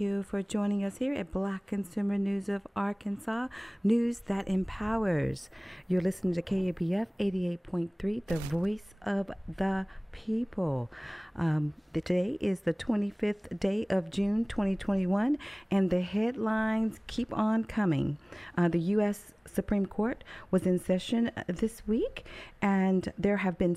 You for joining us here at Black Consumer News of Arkansas, news that empowers. You're listening to KABF 88.3, the voice of the people. Um, the, today is the 25th day of June 2021, and the headlines keep on coming. Uh, the U.S. Supreme Court was in session uh, this week, and there have been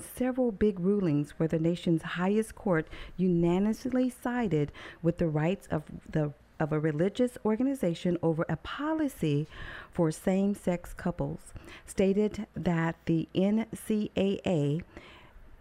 several big rulings where the nation's highest court unanimously sided with the rights of the of a religious organization over a policy for same sex couples, stated that the NCAA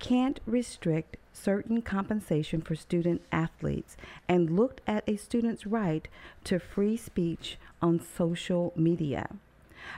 can't restrict certain compensation for student athletes and looked at a student's right to free speech on social media.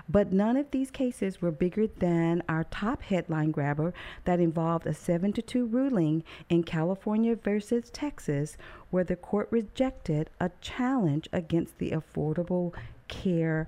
But none of these cases were bigger than our top headline grabber that involved a 7 to 2 ruling in California versus Texas, where the court rejected a challenge against the Affordable Care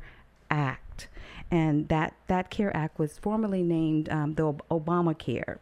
Act. And that, that CARE Act was formerly named um, the Obamacare.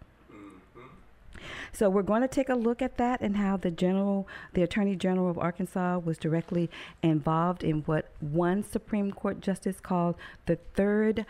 So we're going to take a look at that and how the general, the Attorney General of Arkansas was directly involved in what one Supreme Court justice called the third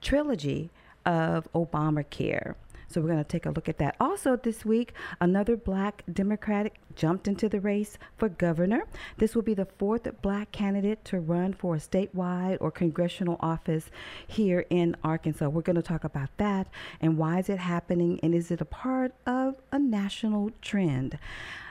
trilogy of Obamacare. So we're going to take a look at that. Also, this week, another black Democratic jumped into the race for governor. This will be the fourth black candidate to run for a statewide or congressional office here in Arkansas. We're going to talk about that and why is it happening and is it a part of a national trend?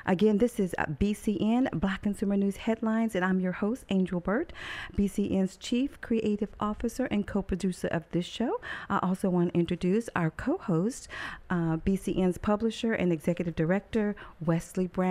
Again, this is uh, BCN, Black Consumer News Headlines, and I'm your host, Angel Burt, BCN's Chief Creative Officer and co producer of this show. I also want to introduce our co host, uh, BCN's publisher and executive director, Wesley Brown.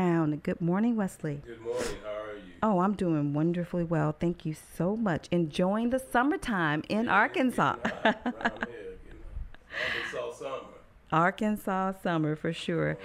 Good morning, Wesley. Good morning. How are you? Oh, I'm doing wonderfully well. Thank you so much. Enjoying the summertime in yeah, Arkansas. Arkansas summer. Arkansas summer for sure.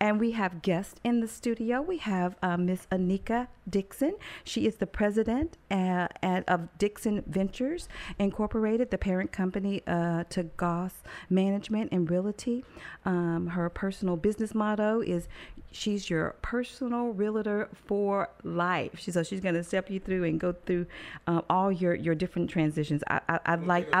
And we have guests in the studio. We have uh, Miss Anika Dixon. She is the president uh, of Dixon Ventures Incorporated, the parent company uh, to Goss Management and Realty. Um, her personal business motto is she's your personal realtor for life. She, so she's going to step you through and go through uh, all your, your different transitions. I, I, I like I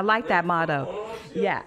like that motto. Yeah.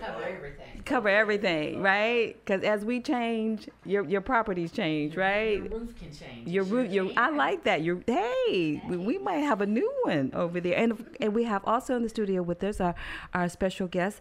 Cover everything cover everything, right? Because as we change, your your properties change, right? Your roof can change. Your roof, your I like that. Your hey, we, we, might have a new one over there, and and we have also in the studio with us our our special guest,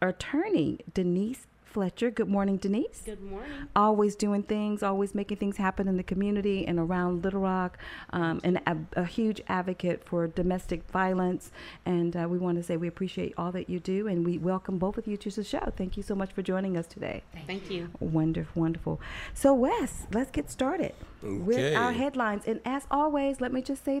attorney Denise Fletcher. Good morning, Denise. Good morning. Always doing things, always making things happen in the community and around Little Rock, um, and a, a, huge advocate for domestic violence. And uh, we want to say we appreciate all that you do, and we welcome both of you to the show. Thank you so much for joining us today. Thank, you. Wonderful, wonderful. So, Wes, let's get started okay. with our headlines. And as always, let me just say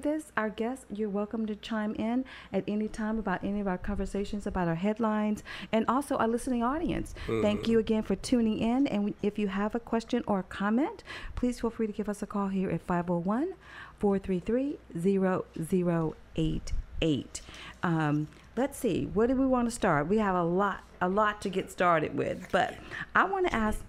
this our guests, you're welcome to chime in at any time about any of our conversations about our headlines and also our listening audience. Mm-hmm. Thank you again for tuning in. And if you have a question or a comment, please feel free to give us a call here at 501 433 0088. Um, let's see, where do we want to start? We have a lot, a lot to get started with, but I want to ask,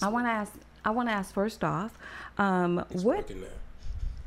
I want to ask, I want to ask first off, um, what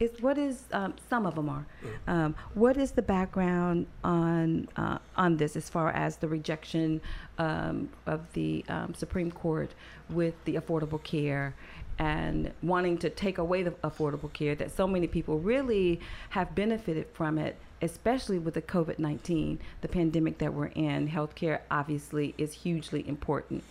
is what is um, some of them are. Mm. Um, what is the background on uh, on this as far as the rejection um, of the um, Supreme Court with the Affordable Care and wanting to take away the Affordable Care that so many people really have benefited from it especially with the COVID 19, the pandemic that we're in, healthcare obviously is hugely important.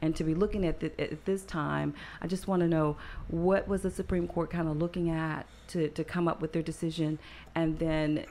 And to be looking at, the, at this time, I just want to know what was the Supreme Court kind of looking at to, to come up with their decision? And then,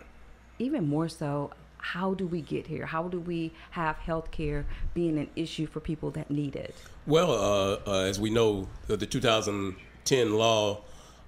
even more so, how do we get here? How do we have healthcare being an issue for people that need it? Well, uh, uh, as we know, the 2010 law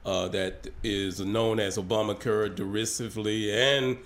uh, that is known as Obamacare derisively and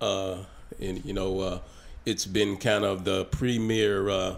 uh, and you know, uh, it's been kind of the premier uh,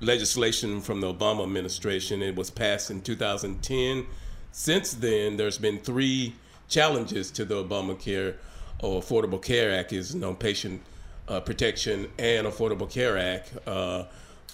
legislation from the Obama administration. It was passed in 2010. Since then, there's been three challenges to the Obamacare or Affordable Care Act, is you know, patient uh, protection and Affordable Care Act uh,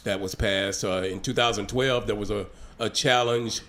that was passed uh, in 2012. There was a, a challenge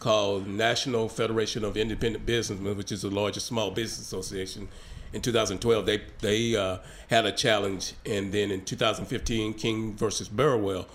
called National Federation of Independent Businessmen, which is the largest small business association. In 2012, they they uh, had a challenge, and then in 2015, King versus Burwell.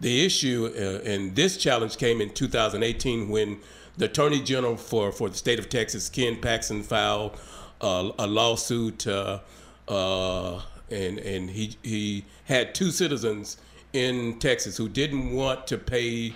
The issue, uh, and this challenge came in 2018 when the Attorney General for, for the state of Texas, Ken Paxton, filed uh, a lawsuit, uh, uh, and and he he had two citizens in Texas who didn't want to pay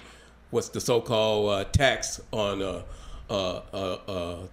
what's the so-called uh, tax on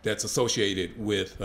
that's associated with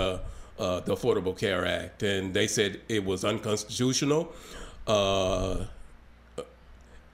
the Affordable Care Act, and they said it was unconstitutional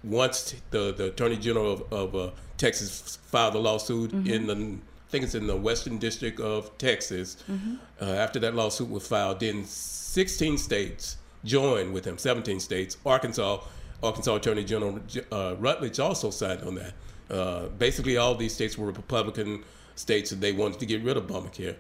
once the, the Attorney General of, of uh, Texas filed a lawsuit mm-hmm. in the, I think it's in the Western District of Texas. Mm-hmm. Uh, after that lawsuit was filed, then 16 states joined with him, 17 states. Arkansas, Arkansas Attorney General uh, Rutledge also signed on that. Uh, basically, all these states were Republican states, and they wanted to get rid of Obamacare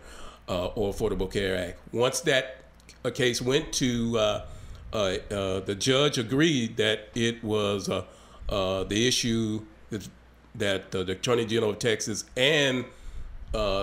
uh, or Affordable Care Act. Once that a case went to uh, uh, uh, the judge agreed that it was uh, uh the issue that, that the Attorney General of Texas and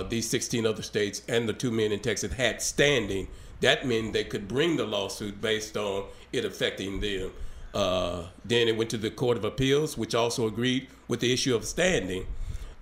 these 16 other states and the two men in Texas had standing. That meant they could bring the lawsuit based on it affecting them. then it went to the Court of Appeals, which also agreed with the issue of standing.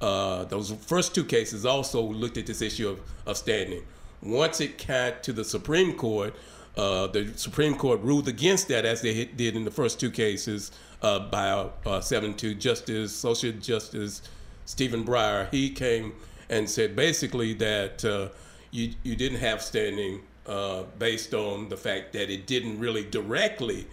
Those first two cases also looked at this issue of, of standing. Once it got to the Supreme Court, uh, the Supreme Court ruled against that, as they did in the first two cases, uh, by uh, 7 to Justice, Associate Justice Stephen Breyer. He came and said basically that uh, you, you didn't have standing uh, based on the fact that it didn't really directly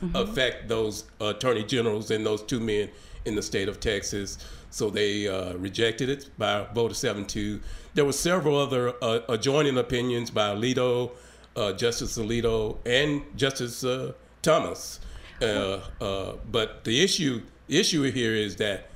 mm-hmm. affect those attorney generals and those two men in the state of Texas. So they uh, rejected it by a vote of 7 2. There were several other adjoining opinions by Alito uh, Justice Alito and Justice uh, Thomas. Uh, uh, but the issue issue here is that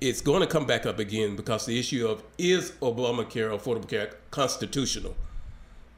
it's going to come back up again because the issue of is Obamacare, Affordable Care, constitutional?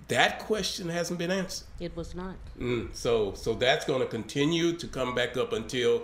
That question hasn't been answered. It was not. Mm, so, so that's going to continue to come back up until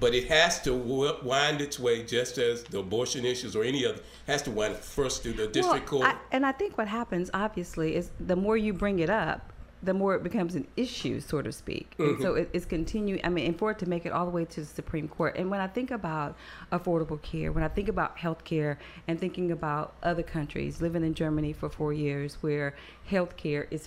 but it has to wind its way just as the abortion issues or any other has to wind first through the district well, court. I, and I think what happens, obviously, is the more you bring it up, the more it becomes an issue, so to speak. Mm-hmm. And so it, it's continuing. I mean, and for it to make it all the way to the Supreme Court. And when I think about affordable care, when I think about health care, and thinking about other countries, living in Germany for four years, where health care is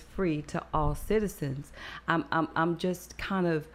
free to all citizens, I'm, I'm, I'm just kind of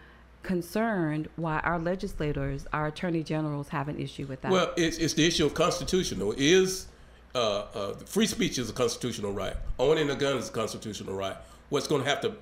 concerned why our legislators, our attorney generals have an issue with that. Well, it's, it's the issue of constitutional. Is uh, uh, free speech is a constitutional right. Owning a gun is a constitutional right. What's going to have to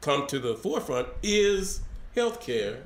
come to the forefront is health care.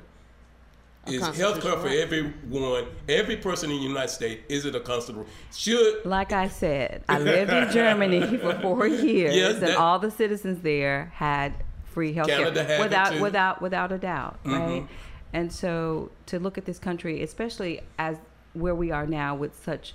Is health care for everyone, every person in the United States? Is it a constitutional? Should like I said, I lived in Germany for four years, yes, that, and all the citizens there had free health care without without without a doubt, mm-hmm. right? And so to look at this country, especially as where we are now with such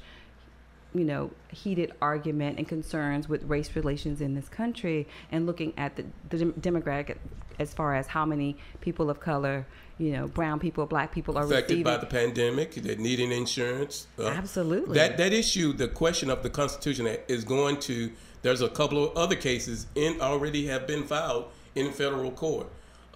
you know heated argument and concerns with race relations in this country and looking at the, the demographic as far as how many people of color you know brown people black people are affected receiving. by the pandemic they're needing insurance uh, absolutely that that issue the question of the constitution is going to there's a couple of other cases in already have been filed in federal court,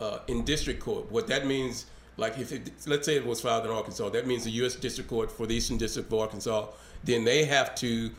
uh, in district court. What that means, like if it, let's say it was filed in Arkansas, that means the U.S. District Court for the Eastern District of Arkansas, then they have to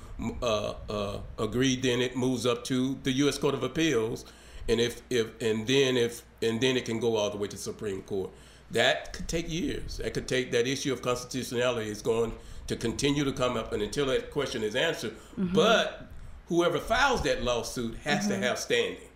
uh, uh, agree. Then it moves up to the U.S. Court of Appeals, and if if and then if and then it can go all the way to Supreme Court. That could take years. That could take that issue of constitutionality is going to continue to come up, and until that question is answered. Mm-hmm. But whoever files that lawsuit has mm-hmm. to have standing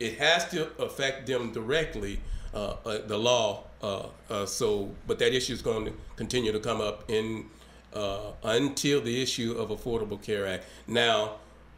it has to affect them directly, uh, uh, the law. Uh, uh so, but that issue is going to continue to come up in uh, until the issue of Affordable Care Act. Now,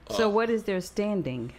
uh, so what is their standing?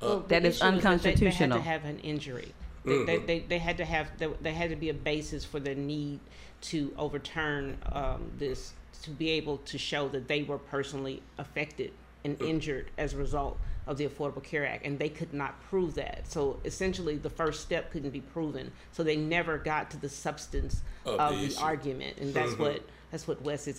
Well, that is unconstitutional. That they, they, had to have an injury. They, mm-hmm. they, they, they, had to have they, had to be a basis for the need to overturn um, this to be able to show that they were personally affected and Mm. injured as a result of the Affordable Care Act, and they could not prove that. So essentially, the first step couldn't be proven. So they never got to the substance Of of, the the, argument, and that's Mm-hmm. what that's what Wes is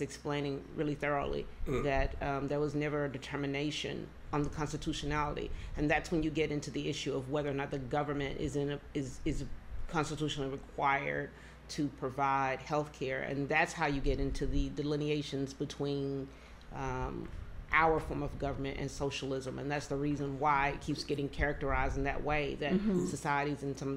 explaining really thoroughly. Mm. That um, there was never a determination on the constitutionality, and that's when you get into the issue of whether or not the government is in a, is is constitutionally required to provide health care, and that's how you get into the delineations between um, our form of government and socialism, and that's the reason why it keeps getting characterized in that way. That societies in some of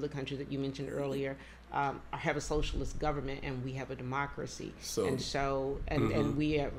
the countries that you mentioned earlier um, have a socialist government, and we have a democracy, So- and so and and we have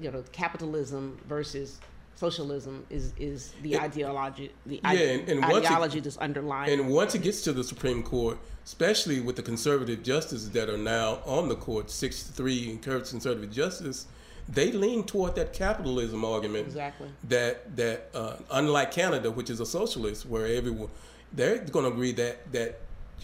you know capitalism versus socialism is is the ideology the Yeah, and- and once it- ideology that's underlying And once it gets to the Supreme Court, especially with the conservative justices that are now on the court, six three 63 conservative justices, they lean toward that capitalism argument. Exactly. That that uh, unlike Canada, which is a socialist, where everyone they're going to agree that that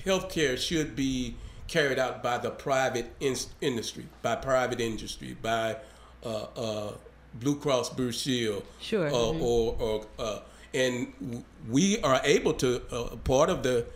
healthcare should be carried out by the private in- industry, by private industry, by uh, uh, Blue Cross Blue Shield, Sure. uh, Mhm. or, or uh, and we are able to uh, part of the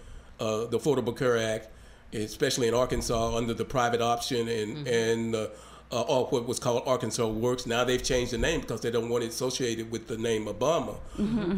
uh, the Affordable Care Act, especially in Arkansas, under the private option and and uh, uh, or what was called Arkansas Works. Now they've changed the name because they don't want it associated with the name Obama.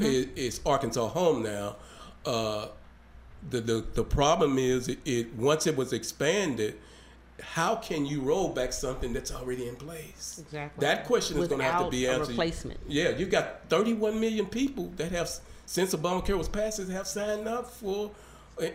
It, it's Arkansas Home now. The, the the problem is it, it once it was expanded. How can you roll back something that's already in place? Exactly. That question is going to have to Without be a answered. replacement. Yeah, you've got 31 million people that have, since Obamacare was passed, have signed up for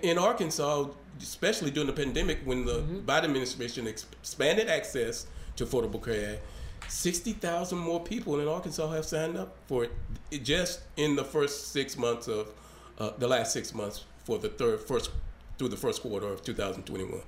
in Arkansas, especially during the pandemic when the Mm-hmm. Biden administration expanded access to Affordable Care Act. 60,000 more people in Arkansas have signed up for it, it just in the first six months of uh, the last six months for the third first through the first quarter of 2021.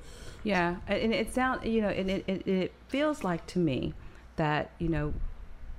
Yeah, and it sounds, you know, and it, it, it feels like to me that, you know,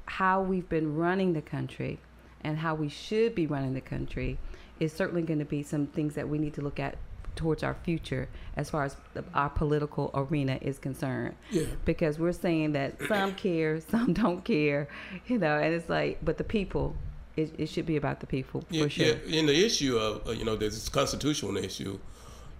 how we've been running the country and how we should be running the country is certainly going to be some things that we need to look at towards our future as far as the, our political arena is concerned. Yeah. Because we're saying that some care, some don't care, you know, and it's like, but the people, it, it should be about the people for Yeah, sure. yeah. In the issue of uh, you know, there's this constitutional issue.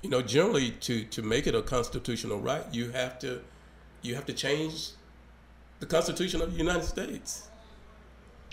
You know, generally to to make it a constitutional right, you have to you have to change the Constitution of the United States.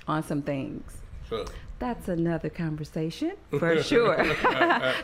On some things. So, That's another conversation for sure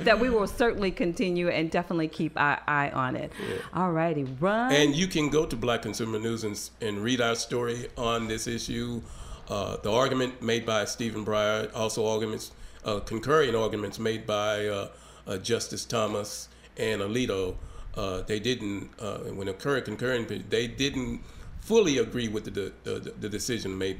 that we will certainly continue and definitely keep our eye on it. All righty, run. and you can go to Black Consumer News and, and read our story on this issue. Uh, the argument made by Stephen Breyer, also arguments, uh, concurring arguments made by uh, uh, Justice Thomas and Alito. Uh, they didn't, uh, when occurred concurring, they didn't fully agree with the, the, the decision made,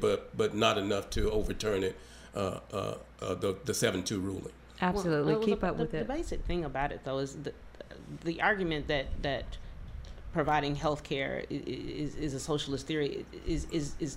but but not enough to overturn it, uh, uh, uh, the the seven two ruling. Absolutely, Well, keep the, up with the, it. The basic thing about it, though, is the, the argument that that providing health care is, is a socialist theory is is is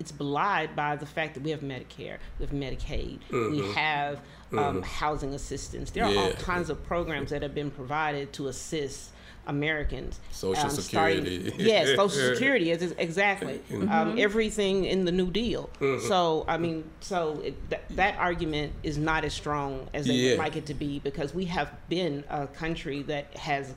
it's belied by the fact that we have Medicare, we have Medicaid, we have um, housing assistance. There are all Mm-hmm. Kinds of programs that have been provided to assist Americans. Social um, starting- Security. yes, Social Security is exactly Mm-hmm. um, everything in the New Deal. So I mean, so it, th- that argument is not as strong as they Yeah. would like it to be because we have been a country that has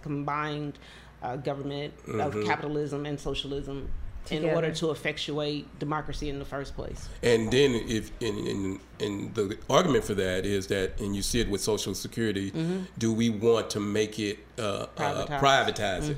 combined uh, government of capitalism and socialism in order to effectuate democracy in the first place. And then, if in, in in the argument for that is that, and you see it with Social Security, do we want to make it uh, uh, Privatized. privatize it?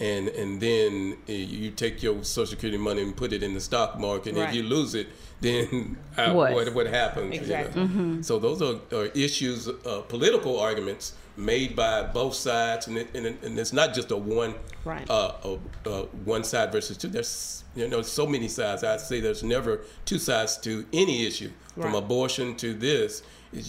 And and then uh, you take your Social Security money and put it in the stock market. And Right. If you lose it, then uh, What? what what happens? you know? Exactly. So those are, are issues, uh, political arguments made by both sides, and, it, and, it, and it's not just a one, Right. uh, uh, uh, one side versus two. There's you know so many sides. I'd say there's never two sides to any issue, from abortion to this. It's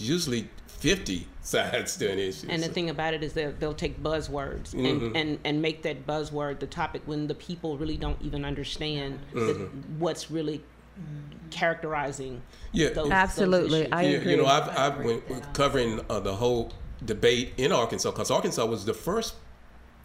usually fifty sides to an issue. And the thing about it is that they'll take buzzwords Mm-hmm. and, and, and make that buzzword the topic when the people really don't even understand Mm-hmm. what's really characterizing Yeah. those, Absolutely, those I issues. you, agree. you know, I've, I I've been covering uh, the whole debate in Arkansas because Arkansas was the first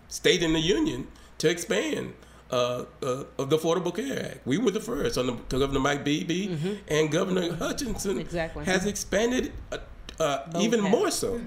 state in the union to expand uh, uh, of the Affordable Care Act. We were the first under Governor Mike Beebe Mm-hmm. and Governor Hutchinson Exactly. has expanded uh, uh, even have. more so.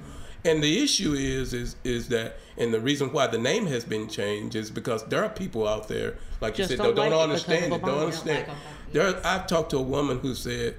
And the issue is is is that, and the reason why the name has been changed is because there are people out there, like Just you said, don't don't, don't like because understand it, Obama. don't Don't understand. like there. I've talked to a woman who said,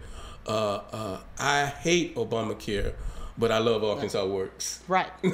uh, uh, "I hate Obamacare, but I love Arkansas Works." Right. and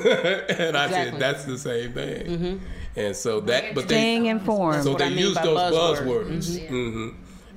I Exactly. said that's the same thing. And so that, but they, Staying informed. so they I mean use those buzzwords. buzzwords, hmm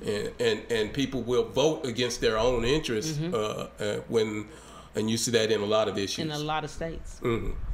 and, and and people will vote against their own interests uh, uh, when, and you see that in a lot of issues. In a lot of states.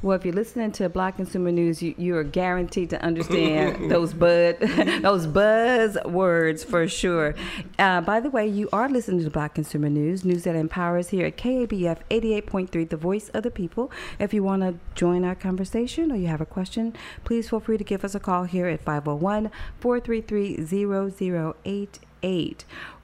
Well, if you're listening to Black Consumer News, you, you are guaranteed to understand those bud those buzz words for sure. Uh, by the way, you are listening to Black Consumer News, news that empowers here at KABF 88.3, the voice of the people. If you want to join our conversation or you have a question, please feel free to give us a call here at 501 433 0088.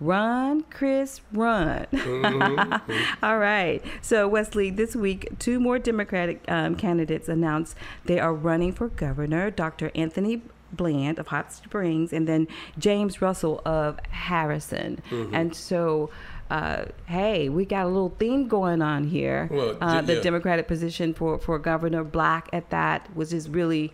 Run, Chris, run. All right. So, Wesley, this week, two more Democratic um, candidates announced they are running for governor Dr. Anthony Bland of Hot Springs and then James Russell of Harrison. And so, uh, hey, we got a little theme going on here. Well, uh, the yeah. Democratic position for, for governor, black at that, was just really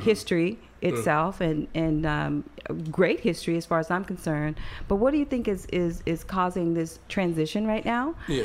history itself and, and um, great history as far as I'm concerned. But what do you think is, is, is causing this transition right now? Yeah,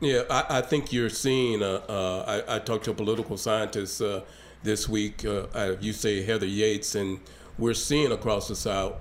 yeah. I, I think you're seeing. Uh, uh, I, I talked to a political scientist uh, this week. Uh, you say Heather Yates, and we're seeing across the South,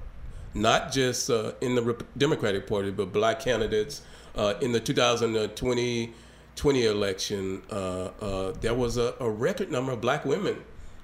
not just uh, in the Rep- Democratic Party, but black candidates. Uh, in the 2020 20 election, uh, uh, there was a, a record number of black women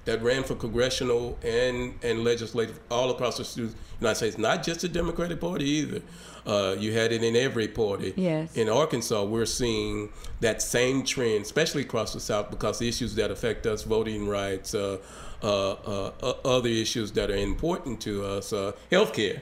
that ran for congressional and, and legislative all across the United States, not just the Democratic Party either. Uh, you had it in every party. Yes. In Arkansas, we're seeing that same trend, especially across the South, because the issues that affect us, voting rights, uh, uh, uh, other issues that are important to us, uh, healthcare.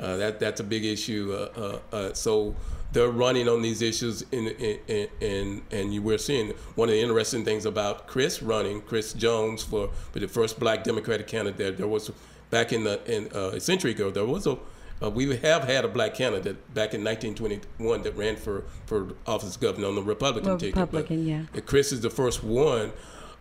Uh, that that's a big issue. Uh, uh, uh, so they're running on these issues, in, in, and you we're seeing one of the interesting things about Chris running, Chris Jones for, for the first Black Democratic candidate. There was back in the in uh, a century ago. There was a uh, we have had a black candidate back in 1921 that ran for, for office of governor on the Republican ticket. Republican, yeah. Chris is the first one.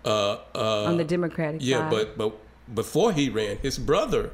Uh, uh, on the Democratic yeah, side. but but before he ran, his brother,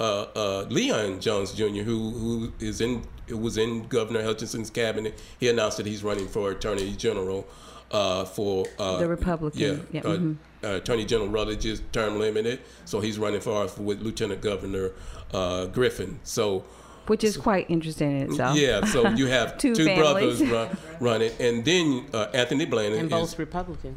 uh, uh, Leon Jones Jr., who who is in who was in Governor Hutchinson's cabinet, he announced that he's running for Attorney General uh, for uh, The Republican, Yeah, yeah, uh, mhm. uh, Attorney General Rutledge is term limited, so he's running for with Lieutenant Governor uh, Griffin. So. which is quite interesting in itself. Yeah, so you have Two two, brothers run, running, and then uh, Anthony Bland And is, both Republicans.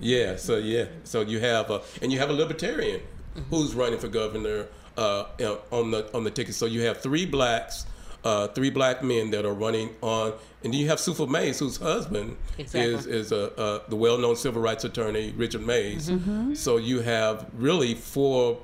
yeah, so yeah, so you have a and you have a libertarian who's running for governor uh, on the on the ticket. So you have three blacks, uh, three black men that are running on, and then you have Supha Mays, whose husband Exactly. is is a, uh, the well-known civil rights attorney Richard Mays. So you have really four.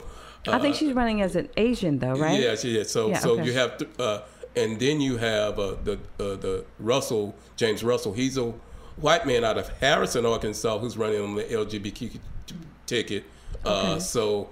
I think uh, she's running as an Asian, though, right? Yes, yes. So, Yeah, so okay. you have, th- uh, and then you have uh, the uh, the Russell James Russell. He's a white man out of Harrison, Arkansas, who's running on the LGBTQ ticket. Uh, so,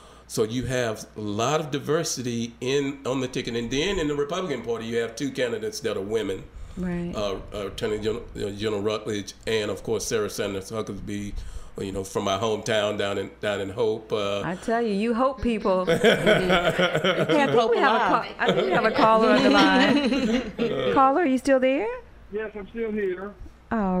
so you have a lot of diversity in on the ticket, and then in the Republican Party, you have two candidates that are women. Right. Uh, uh, Attorney General, uh, General Rutledge, and of course Sarah Sanders Huckabee, you know, from my hometown down in down in Hope. Uh, I tell you, you hope people. hey, I think Hope we have a call. I think we have a caller on the line. caller, are you still there? Yes, I'm still here. All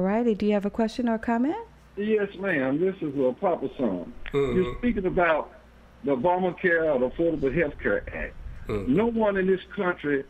righty. Do you have a question or comment? Yes, ma'am. This is uh, Papa Son. Mhm. You're speaking about the Obamacare or the Affordable Health Care Act. No one in this country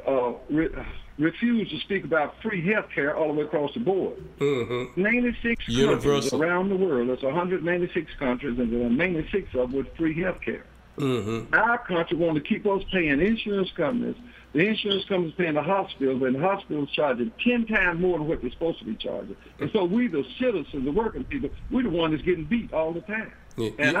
uh, re- refused to speak about free health care all the way across the board. mhm. 96 countries around the world. There's 196 countries, and there are 96 of them with free health care. Mm-hmm. Our country want to keep us paying insurance companies. The insurance companies paying the hospitals, and the hospitals charging ten times more than what they're supposed to be charging. And so we, the citizens, the working people, we're the one that's getting beat all the time. Yeah, and yeah.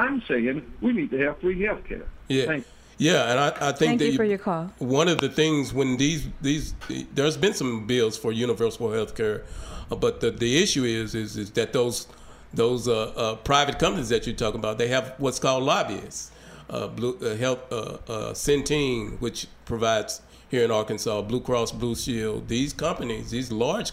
I'm saying we need to have free health care. Yeah, Thank yeah, and I, I think Thank that you for your call. one of the things when these these there's been some bills for universal health care, uh, but the, the issue is is is that those those uh, uh, private companies that you're talking about they have what's called lobbyists. uh, Blue uh, Health uh, uh, Centene, which provides here in Arkansas, Blue Cross Blue Shield, these companies, these large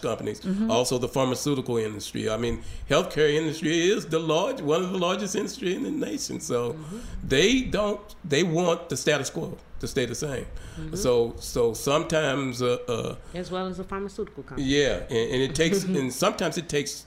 companies, also the pharmaceutical industry. I mean, healthcare industry is the large, one of the largest industry in the nation. So they don't, they want the status quo to stay the same. So, so sometimes, uh, uh, as well as the pharmaceutical company. yeah, and, and it takes, and sometimes it takes,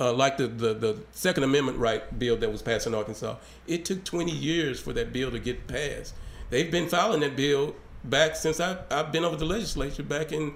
uh, like the, the the Second Amendment right bill that was passed in Arkansas. It took 20 years for that bill to get passed. They've been filing that bill back since I, I've been over the legislature back in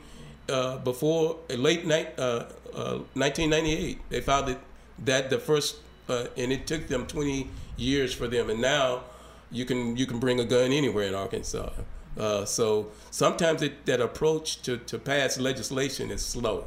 uh, before uh, late night uh, uh, 1998. They filed it that the first, uh, and it took them 20 years for them. And now you can you can bring a gun anywhere in Arkansas. Uh, so sometimes it, that approach to, to pass legislation is slow.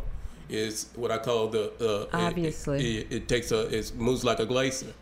Is what I call the uh, it- Obviously. it, it takes a it moves like a glacier.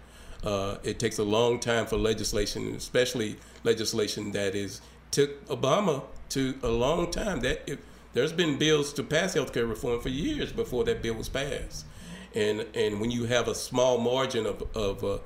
Uh, it takes a long time for legislation, especially legislation that is took Obama to a long time. That if, there's been bills to pass health care reform for years before that bill was passed, and and when you have a small margin of of uh,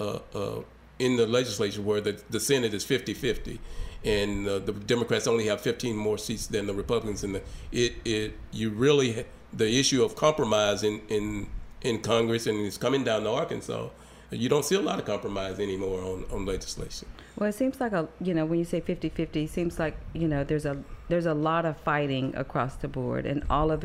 uh, uh, in the legislature where the, the Senate is 50-50 and uh, the Democrats only have 15 more seats than the Republicans in the it it you really the issue of compromise in in in Congress and it's coming down to Arkansas you don't see a lot of compromise anymore on, on legislation. Well, it seems like a you know when you say 50-50, it seems like you know there's a there's a lot of fighting across the board, and all of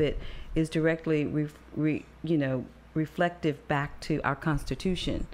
it is directly re, re, you know reflective back to our Constitution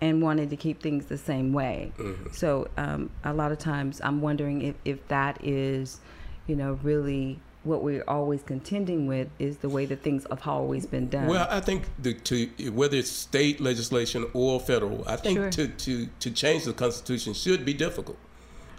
and wanting to keep things the same way. So um, a lot of times I'm wondering if if that is you know really what we're always contending with is the way that things have always been done. Well, I think the, to whether it's state legislation or federal, I think Sure. to, to, to change the Constitution should be difficult.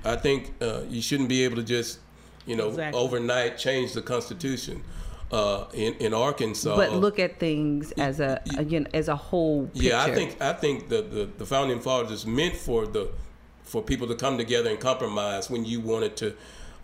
I think uh, you shouldn't be able to just, you know, Exactly. overnight change the Constitution. Uh, in in Arkansas, but look at things as a again as a whole picture. yeah, I think I think the, the, the founding fathers meant for the for people to come together and compromise when you wanted to.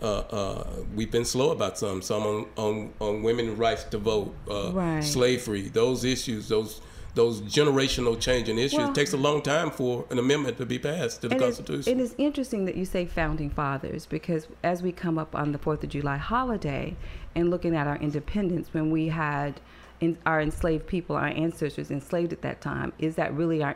Uh, uh, we've been slow about some, some on, on, on women's rights to vote, uh, Right. slavery, those issues, those those generational changing issues. Well- it takes a long time for an amendment to be passed to the And it's- Constitution. it is interesting that you say founding fathers because as we come up on the Fourth of July holiday and looking at our independence, when we had in, our enslaved people, our ancestors enslaved at that time, is that really our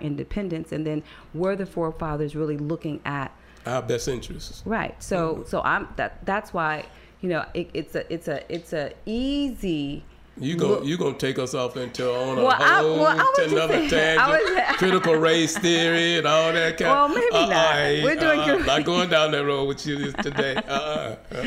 independence? And then were the forefathers really looking at Our best interests. right? So Mm-hmm. so I'm that that's why you know it, it's a it's a it's a easy. You go, Look- you gonna take us off into on a Well, I- whole well, I was to another saying- I tangent, was- critical race theory and all that kind. Well, maybe uh, not. I- We're doing uh, good. Not going down that road with you this today. Uh, uh, uh,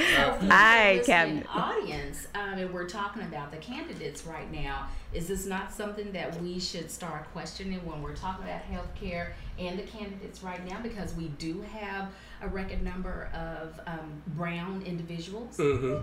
uh. Captain. Audience, um, and we're talking about the candidates right now. Is this not something that we should start questioning when we're talking about healthcare and the candidates right now? Because we do have a record number of um, brown individuals. hmm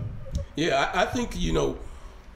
Yeah, I, I think you know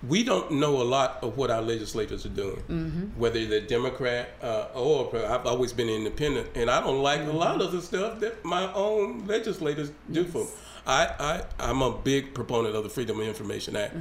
we don't know a lot of what our legislators are doing, Mm-hmm. whether they're Democrat uh, or I've always been independent, and I don't like a lot of the stuff that my own legislators do for. Me. I, I I'm a big proponent of the Freedom of Information Act,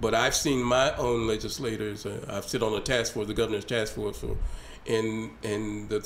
but I've seen my own legislators. Uh, I've sit on the task force, the governor's task force, for, and and the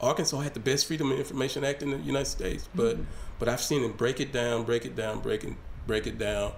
Arkansas had the best Freedom of Information Act in the United States, but mm-hmm. but I've seen them break it down, break it down, break it break it down,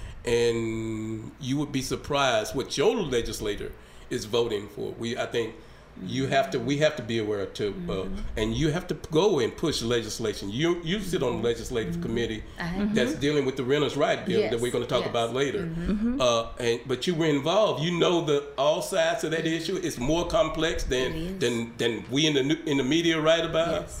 and you would be surprised what your legislator is voting for. We I think you have to we have to be aware of too, uh, and you have to go and push legislation. You you sit on the legislative committee mm-hmm. that's dealing with the renters' right bill that we're going to talk yes. about later. Mm-hmm. Uh, and but you were involved. You know the all sides of that issue. It's more complex than than than we in the new- in the media write about. Yes.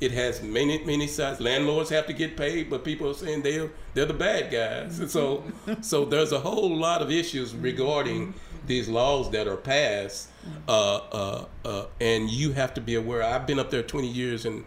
It has many many sides. Landlords have to get paid, but people are saying they're they're the bad guys. And so so there's a whole lot of issues regarding these laws that are passed, uh, uh, uh, and you have to be aware. I've been up there 20 years and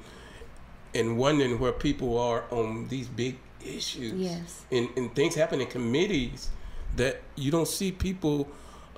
and wondering where people are on these big issues. Yes. And, and things happen in committees that you don't see people.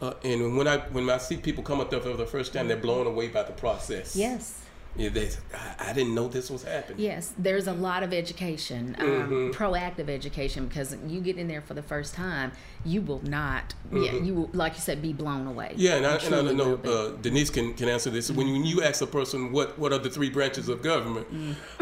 Uh, and when I when I see people come up there for the first time, they're blown away by the process. Yes. Yeah, they, I, I didn't know this was happening. Yes, there's a lot of education, um, Mm-hmm. proactive education, because you get in there for the first time, you will not, yeah, you will, like you said, be blown away. Mm-hmm. Yeah, and I, You and I truly know uh, Denise can, can answer this. When, when you ask a person what, what are the three branches of government,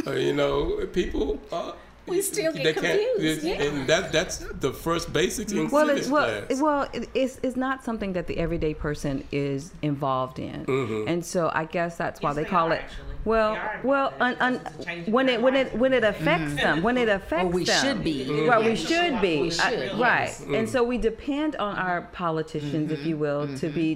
uh, you know, people uh, We still get they can't- confused, yeah. and that that's the first basics in well, civics well, class. well, it's it's not something that the everyday person is involved in, Mm-hmm. and so I guess that's why Yes, they they call are, it. actually. Well, well, un, un, because it's changing when it when it when it affects them, when it affects we them, should be. Right, we should be. We should, Uh, yes. right. And so we depend on our politicians, if you will, to be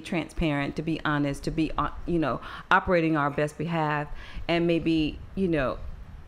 transparent, to be honest, to be, uh, you know, operating our best behalf, and maybe, you know,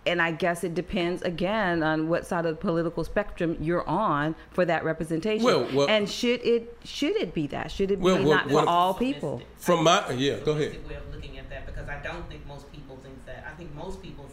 and I guess it depends again on what side of the political spectrum you're on for that representation. Well, well- and should it should it be that? Should it be Well, well, not well- for all people? From my yeah, go ahead. way of looking at that because I don't think most people think that. I think most people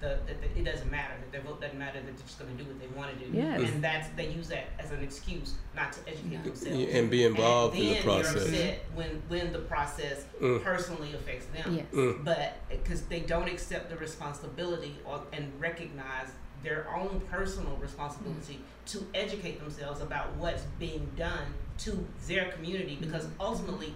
think that the that, that it doesn't matter that their vote doesn't matter that they're just going to do what they want to do. Yes. And that's they use that as an excuse not to educate themselves and be involved in the then process. You're upset when when the process Mm. personally affects them. Yes. Mm. But because they don't accept the responsibility or and recognize their own personal responsibility mm-hmm. to educate themselves about what's being done to their community because mm-hmm. ultimately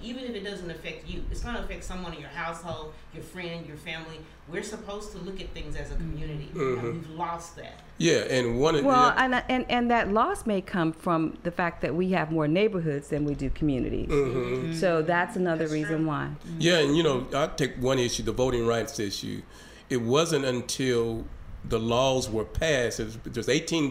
even if it doesn't affect you it's going to affect someone in your household your friend your family we're supposed to look at things as a community mm-hmm. and we've lost that Yeah, and one of Well, yeah, and, and and that loss may come from the fact that we have more neighborhoods than we do communities. Mm-hmm. So that's another That's reason true. why. Yeah, and you know, I'll take one issue, the voting rights issue. It wasn't until the laws were passed, there's, there's 18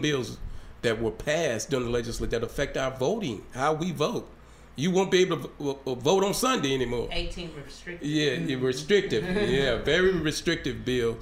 bills that were passed during the legislature that affect our voting, how we vote. You won't be able to v- v- vote on Sunday anymore. 18 restricted Yeah, restrictive. yeah, very restrictive bill.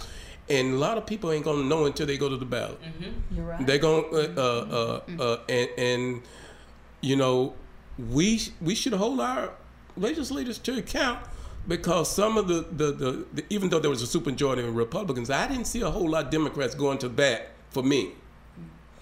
And a lot of people ain't gonna know until they go to the ballot. You're right. They're gonna uh, uh, uh, uh, and and you know we we should hold our legislators to account because some of the, the, the, the even though there was a supermajority of Republicans, I didn't see a whole lot of Democrats going to bat for me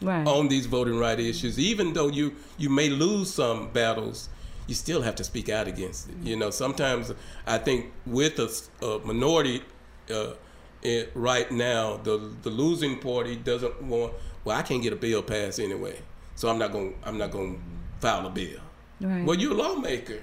Right. on these voting right issues. Even though you you may lose some battles, you still have to speak out against it. You know, sometimes I think with a minority uh, it, right now, the the losing party doesn't want. Well, I can't get a bill passed anyway, so I'm not going. I'm not going to file a bill. Right. Well, you're a lawmaker.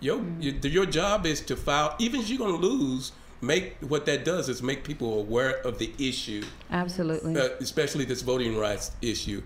Your your, your job is to file. Even if you're going to lose, make what that does is make people aware of the issue Absolutely. uh, especially this voting rights issue.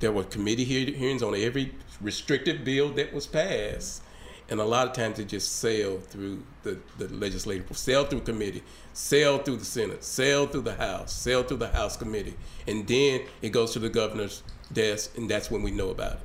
There were committee hear- hearings on every restrictive bill that was passed, and a lot of times it just sailed through the, the legislative, sailed through committee, sailed through the Senate, sailed through the House, sailed through the House committee, and then it goes to the governor's desk, and that's when we know about it.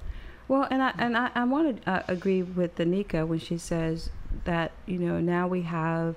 Well, and I and I, I want to uh, agree with Danica when she says that you know now we have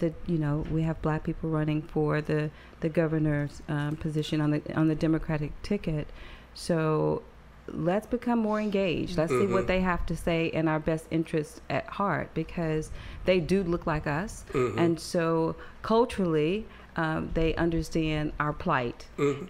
the you know we have black people running for the the governor's um, position on the on the Democratic ticket, so let's become more engaged. Let's see what they have to say in our best interest at heart because they do look like us, and so culturally. Um, they understand our plight,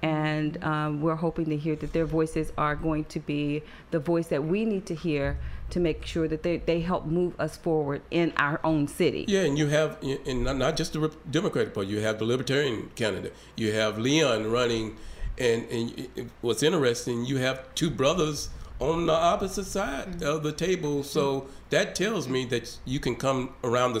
and um, we're hoping to hear that their voices are going to be the voice that we need to hear to make sure that they, they help move us forward in our own city. Yeah, and you have, and not- not just the Democratic Party, you have the Libertarian candidate. You have Leon running, and, and what's interesting, you have two brothers on the opposite side of the table. So that tells me that you can come around the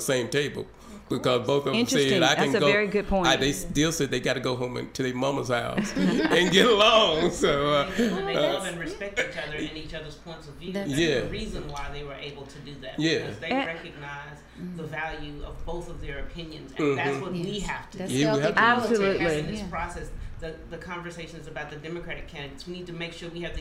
same table. Because both of them Interesting. said I can That's a go. very good point. I, they still said they got to go home and, to their mama's house and get along. So uh, they love and respect each other and each other's points of view. That's- That's Yeah. the reason why they were able to do that. Yeah. Because they And- recognize the value of both of their opinions. And that's what we have to That's do. Yeah, we healthy have Absolutely. As in this Yeah. process, the, the conversations about the Democratic candidates, we need to make sure we have the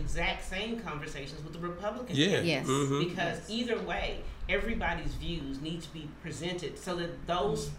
exact same conversations with the Republican yeah, candidates. Yes. mhm. Because either way, everybody's views need to be presented so that those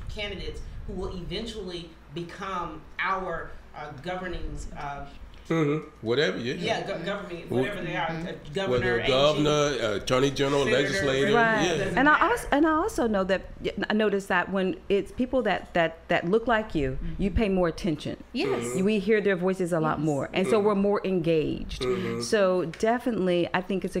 candidates who will eventually become our uh, governing uh, Mm-hmm. Whatever, yeah. Yeah, go- government, whatever they are, uh, Whether governor, a governor, uh, attorney general, Senator, legislator, Right. yeah. And I also and I also know that I noticed that when it's people that that that look like you, you pay more attention. Yes. We hear their voices a lot more, and so we're more engaged. So definitely, I think it's a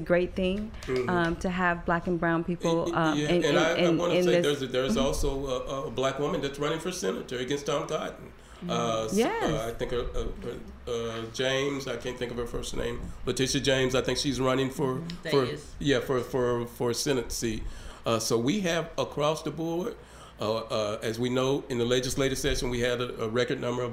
great thing um, to have black and brown people um, yeah, in, and I, in, I in, want to say this. there's, there's also a, a black woman that's running for senator against Tom Cotton. Uh, Yes. uh, I think uh, uh, uh, James, I can't think of her first name, Letitia James. I think she's running for That for is. yeah for for for a Senate seat. Uh, so we have across the board. Uh, uh, as we know, in the legislative session, we had a, a record number of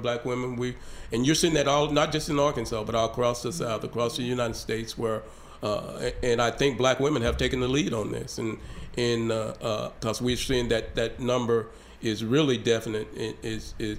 black women. We and you're seeing that all not just in Arkansas, but all across the South, across the United States, where uh, and I think black women have taken the lead on this, and in because we're seeing that that number is really definite. It is is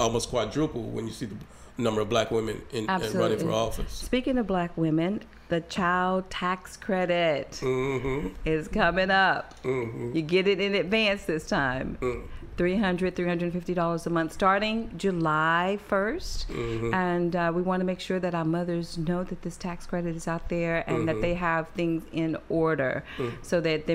almost quadruple when you see the number of black women in, in running for office. Speaking of black women, the child tax credit hmm is coming up. Mm-hmm. You get it in advance this time. Mm. 300 $350 a month starting July 1st. Mm-hmm. And uh, we want to make sure that our mothers know that this tax credit is out there and that Mm-hmm. they have things in order Mm. so that they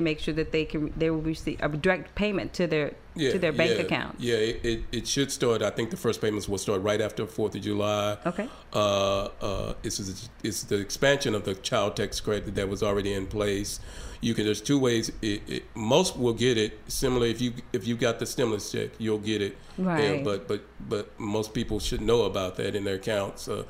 make sure that they can they will receive a direct payment to their to their bank yeah, account. Yeah, it, it, it should start. I think the first payments will start right after Fourth of July. Okay. Uh, uh, it's, it's the expansion of the child tax credit that was already in place. You can. There's two ways. It, it, most will get it. Similar, if you if you got the stimulus check, you'll get it. Right. Yeah, but but but most people should know about that in their accounts. Uh,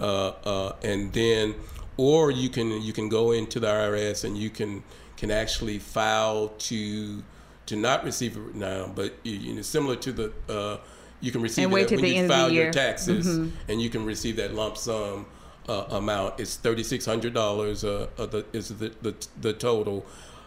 uh, uh, and then, or you can you can go into the IRS and you can can actually file to to not receive it now, but you, know, similar to the uh, you can receive And wait it when you end of the file your year. Mm-hmm. taxes, and you can receive that lump sum uh, amount. It's thirty six hundred dollars. Uh, uh, the, is the, the the total.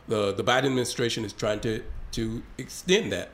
The the Biden administration is trying to to extend that,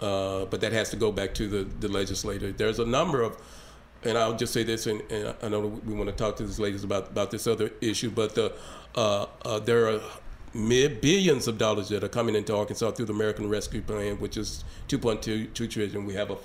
uh, but that has to go back to the the legislator. There's a number of and I'll just say this, and, and I know we want to talk to these ladies about, about this other issue, but the, uh, uh, there are mid billions of dollars that are coming into Arkansas through the American Rescue Plan, which is 2.2 two trillion. We have a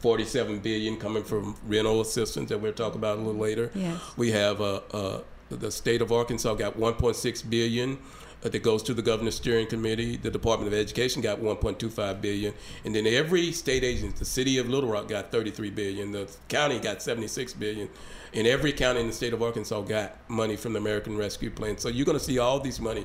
47 billion coming from rental assistance that we'll talk about a little later. Yes. We have uh, uh, the state of Arkansas got 1.6 billion uh, that goes to the governor's steering committee. The Department of Education got 1.25 billion, and then every state agency, the city of Little Rock got 33 billion, the county got 76 billion, and every county in the state of Arkansas got money from the American Rescue Plan. So you're going to see all these money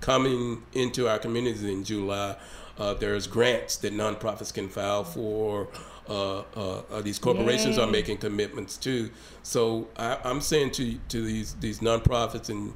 coming into our communities in July. Uh, there's grants that nonprofits can file for. Uh, uh, uh, these corporations are making commitments too. So I, I'm saying to to these these nonprofits and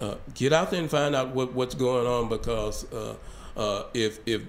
uh, get out there and find out what, what's going on because uh, uh, if if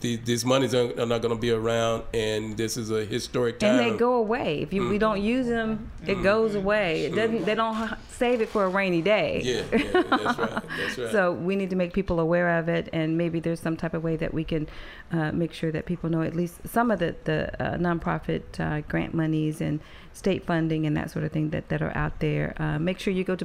the, these monies are, are not going to be around and this is a historic time. And they go away. If you we don't use them, it goes away. It doesn't. They don't save it for a rainy day. Yeah, yeah, that's right. That's right. So we need to make people aware of it, and maybe there's some type of way that we can uh, make sure that people know at least some of the the uh, nonprofit uh, grant monies and state funding and that sort of thing that, that are out there. Uh, make sure you go to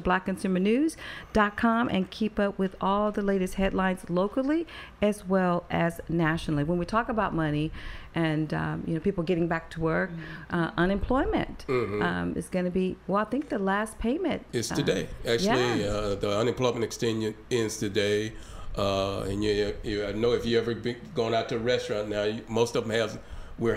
blackconsumernews.com and keep up with all the latest headlines locally as well as nationally. When we talk about money and um, you know people getting back to work, uh, unemployment um, is going to be well. I think the last payment is uh, today. Actually, yes. uh, the unemployment extension ends today. Uh, and you, you, I know if you ever been going out to a restaurant now, you, most of them have "We're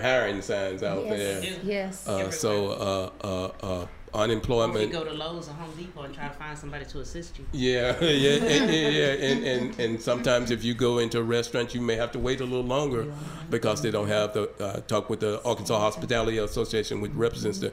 hiring" signs out there. Yes. Yes. Uh, so uh, uh, uh, Or you go to Lowe's or Home Depot and try to find somebody to assist you. Yeah, yeah, and, and- yeah, and, and and sometimes if you go into a restaurant, you may have to wait a little longer because they don't have the uh, talk with the Arkansas Hospitality Association, which represents the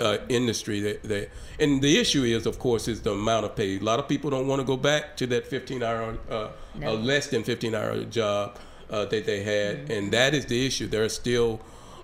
uh, industry. They, they, and the issue is, of course, is the amount of pay. A lot of people don't want to go back to that 15 hour, uh, No. uh, less than 15 hour job uh, that they had, and that is the issue. There are still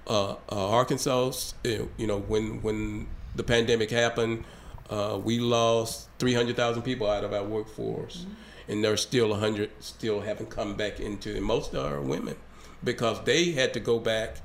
uh, uh, Arkansas, you know, when when the pandemic happened, uh, we lost 300,000 people out of our workforce, and there's still 100 still haven't come back into, and most are women, because they had to go back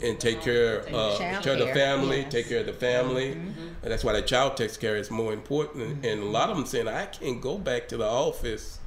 and take care uh, care of the family, yes. take care of the family. And that's why the child tax care is more important. And a lot of them saying, I can't go back to the office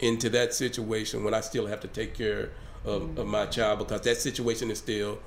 into that situation when I still have to take care of, of my child because that situation is still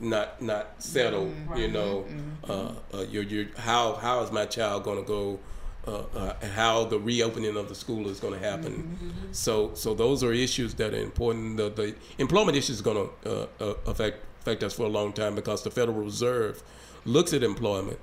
not not settled. You know, uh, uh, your your how how is my child going to go? Uh, uh, how the reopening of the school is going to happen. So, so those are issues that are important. The, the employment issue is going to uh, uh, affect affect us for a long time because the Federal Reserve looks at employment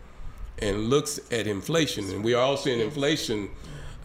and looks at inflation, and we are all seeing inflation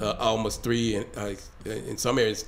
uh, almost three, and uh, in some areas,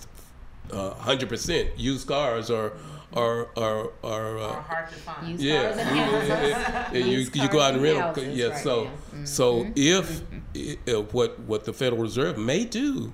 hundred percent. Used cars are are are are. Uh, Are hard to find. Used yeah, cars and houses. yeah, you, Used you go out and and rent. houses Yeah, right so. Mm-hmm. so if uh, what what the Federal Reserve may do,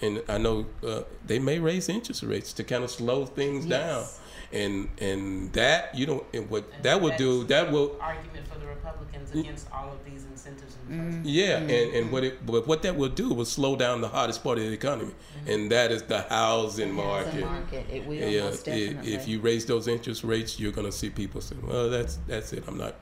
and I know uh, they may raise interest rates to kind of slow things down, Yes. And and that you know and what And that will do that will Argument for the Republicans mm. against all of these incentives in the first Mm-hmm. yeah, mm. and, and what it but what that will do will slow down the hottest part of the economy, mm-hmm. and that is the housing Housing market. market. It will Yeah, most i- definitely. if you raise those interest rates, you're going to see people say, "Well, that's that's it. I'm not.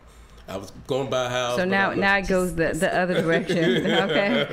I was going a house." So now, now it goes the, the other direction. Okay,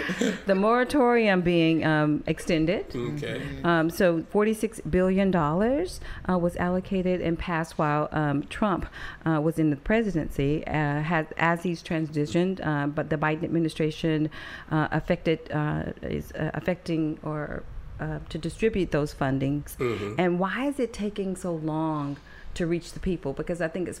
the moratorium being um, extended. Okay. Um, so forty-six billion dollars uh, was allocated and passed while um, Trump uh, was in the presidency. Uh, has as he's transitioned, uh, but the Biden administration uh, affected uh, is uh, affecting or uh, to distribute those fundings. And why is it taking so long? To reach the people, because I think it's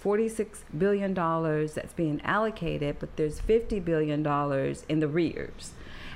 forty-six billion dollars that's being allocated, but there's fifty billion dollars in the rears.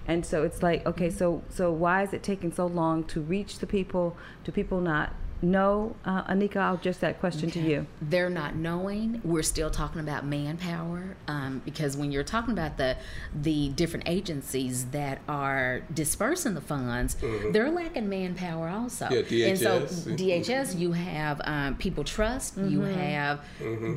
And so it's like, okay, so so why is it taking so long to reach the people? Do people not know? Uh, Anika, I'll just that question to you. they're not knowing. We're still talking about manpower um, because when you're talking about the the different agencies that are dispersing the funds, they're lacking manpower also. Mm-hmm. Yeah, And so DHS. DHS, you have um, People Trust, you have Mm-hmm.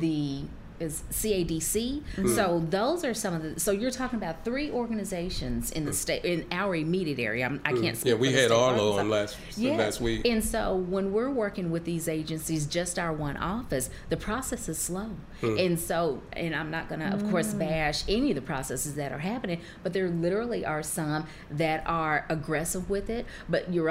the is CADC. So those are some of the. So you're talking about three organizations in the state in our immediate area. I'm, I can't. Speak Mm. Yeah, we had Arlo on last Yes. last week. And so when we're working with these agencies, just our one office, the process is slow. Hmm. And so, and I'm not going to, of course, bash any of the processes that are happening, but there literally are some that are aggressive with it. But you're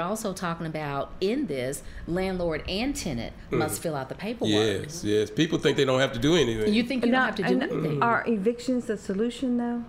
also talking about in this, landlord and tenant must fill out the paperwork. Yes, yes. People think they don't have to do anything. You think you don't have to do anything? Are evictions the solution though?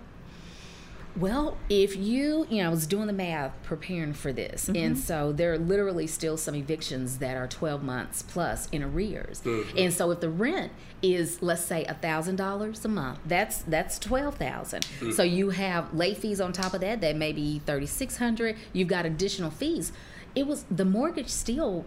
Well, if you, you know, I was doing the math preparing for this, and mm-hmm. so there are literally still some evictions that are 12 months plus in arrears. Mm-hmm. And so if the rent is, let's say, thousand dollars a month, that's that's 12,000. Mm. So you have late fees on top of that. That may be 3,600. You've got additional fees. It was the mortgage still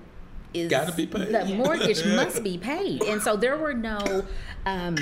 is Gotta be paid. The mortgage must be paid, and so there were no, um,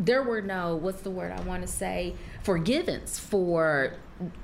there were no what's the word I want to say forgivens for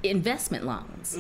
investment loans,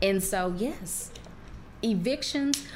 and so yes, evictions.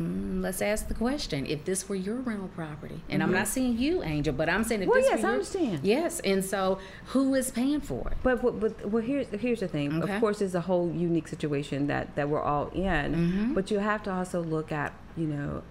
Mm, let's ask the question: If this were your rental property, and I'm not saying you, Angel, but I'm saying if Well, this yes, were I your, understand. Yes, and so who is paying for it? But but, but well, here's here's the thing. Okay. Of course, it's a whole unique situation that that we're all in. Mm-hmm. But you have to also look at you know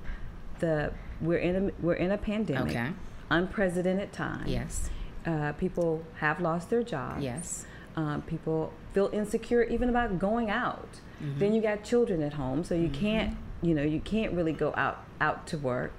the we're in a we're in a pandemic, Okay. Unprecedented time. Yes, Uh, people have lost their jobs. yes, Um, people feel insecure even about going out. Mm-hmm. Then you got children at home, so you can't, you know, you can't really go out out to work.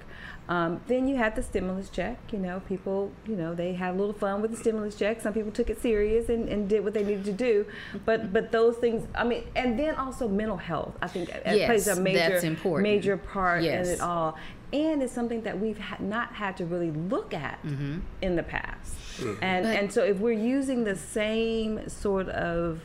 Um, then you had the stimulus check. You know, people, you know, they had a little fun with the stimulus check. Some people took it serious and, and did what they needed to do. But but those things, I mean, and then also mental health. I think it plays a major that's important. major part Yes. in it all. And it's something that we've ha- not had to really look at Mm-hmm. in the past. And But- and so if we're using the same sort of,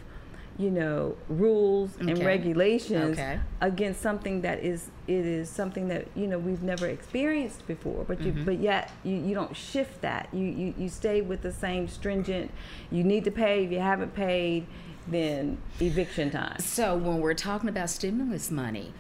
you know, rules and regulations Okay. against something that is it is something that you know we've never experienced before, but Mm-hmm. you but yet you, you don't shift that. You, you you stay with the same stringent. You need to pay. If you haven't paid, then eviction time. So when we're talking about stimulus money,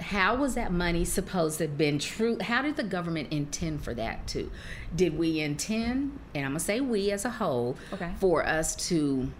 how was that money supposed to have been true? How did the government intend for that to? Did we intend, and I'm gonna say we as a whole, Okay. for us to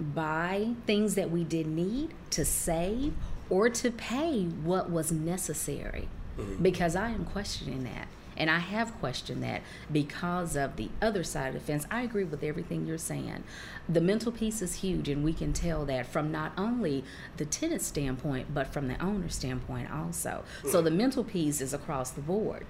buy things that we didn't need, to save, or to pay what was necessary? Mm-hmm. Because I am questioning that. And I have questioned that because of the other side of the fence. I agree with everything you're saying. The mental piece is huge, and we can tell that from not only the tenant standpoint, but from the owner standpoint also. So the mental piece is across the board.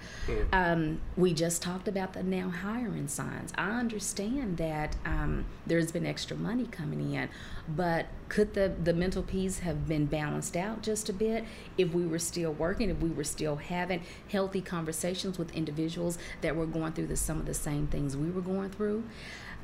Um, we just talked about the now hiring signs. I understand that um, there's been extra money coming in, but could the, the mental piece have been balanced out just a bit if we were still working, if we were still having healthy conversations with individuals that were going through the, some of the same things we were going through?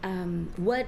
Um, what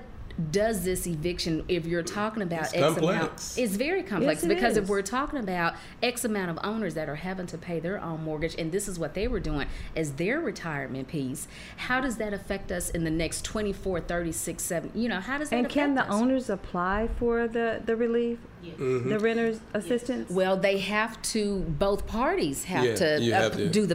does this eviction, if you're talking about It's X amount, it's very complex Yes, it because if we're talking about X amount of owners that are having to pay their own mortgage, and this is what they were doing as their retirement piece, how does that affect us in the next 24, 36, 7? You know, how does that affect And affect can the us? owners apply for the, the relief? The renter's assistance? Well, they have to. Both parties have Yeah, to, you uh, have to. do the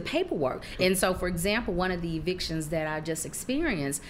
paperwork. And so, for example, one of the evictions that I just experienced,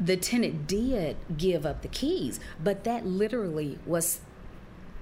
the tenant did give up the keys, but that literally was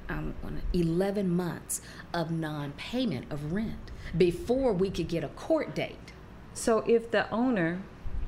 um, on 11 months of non-payment of rent before we could get a court date. So if the owner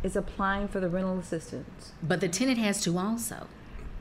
is applying for the rental assistance But the tenant has to also.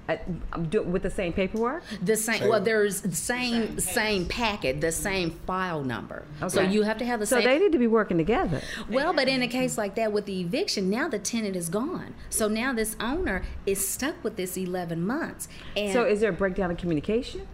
At, do, with the same paperwork, The same, well, there's the same Same same packet, the same file number. Okay. So you have to have the so same. So they need to be working together. Well, but in a case like that with the eviction, now the tenant is gone. So now this owner is stuck with this 11 months. And So is there a breakdown of communication?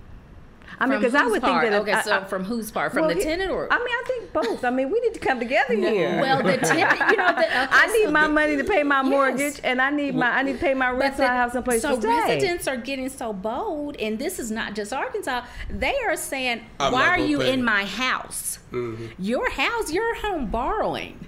I mean, because I would part? think that. Okay, I- so I- from whose part? From well, the he- tenant or? I mean, I think both. I mean, we need to come together here. well, the tenant, you know, the, okay, I need so my the- money to pay my Yes. mortgage, and I need my I need to pay my rent, so I have someplace so to stay. So residents are getting so bold, and this is not just Arkansas. They are saying, I'm "Why are you pay." in my house? Mm-hmm. Your house, your home borrowing."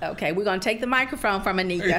Okay, we're gonna take the microphone from Anika.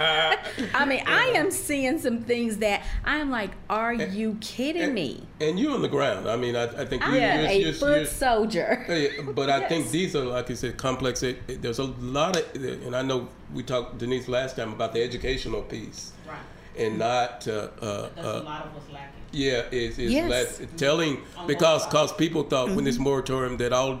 I mean, I am seeing some things that I'm like, "Are you kidding me?" And you're on the ground. I mean, I, I think I'm you, a you're, you're, foot you're, soldier. But I think these are, like you said, complex. It, it- there's a lot of, and I know we talked Denise last time about the educational piece, Right. and not, uh, uh, That's a uh, lot of what's lacking. yeah, is is Yes. less telling because because people thought when this moratorium that all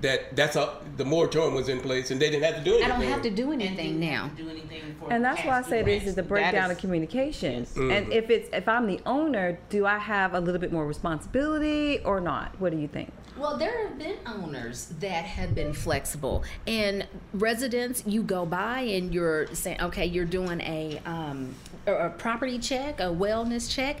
that that's a, the moratorium was in place and they didn't have to do it. I don't have to do anything didn't now. Do anything for And that's why I say this is the breakdown is- of communication. Mm-hmm. And if it's if I'm the owner, do I have a little bit more responsibility or not? What do you think? Well, there have been owners that have been flexible, and residents. You go by and you're saying, okay, you're doing a um, a a property check, a wellness check,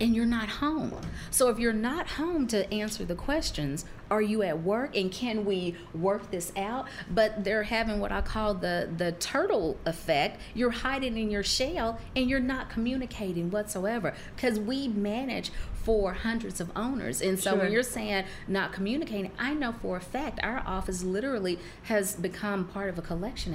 and you're not home. So if you're not home to answer the questions, are you at work and can we work this out? But they're having what I call the the turtle effect. You're hiding in your shell and you're not communicating whatsoever because we manage for hundreds of owners. And so Sure. when you're saying not communicating, I know for a fact our office literally has become part of a collection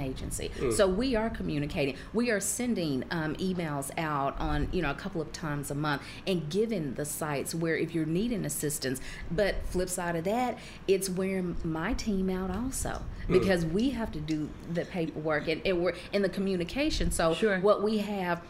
agency. So we are communicating. We are sending um, emails out on you know a couple of times a month and giving the sites where if you're needing assistance. But flip side of that, it's wearing my team out also because we have to do the paperwork and, and we're in the communication. So Sure. what we have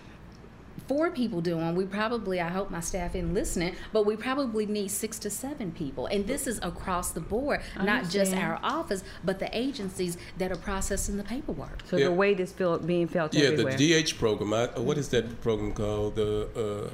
four people doing, we probably, I hope my staff isn't listening, but we probably need six to seven people. And this is across the board, not just our office, but the agencies that are processing the paperwork. So Yeah. the weight is felt being felt yeah, everywhere. the DH program. I, what is that program called? The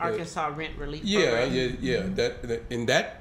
uh, Arkansas Rent Relief yeah, Program. yeah, yeah. That, that and that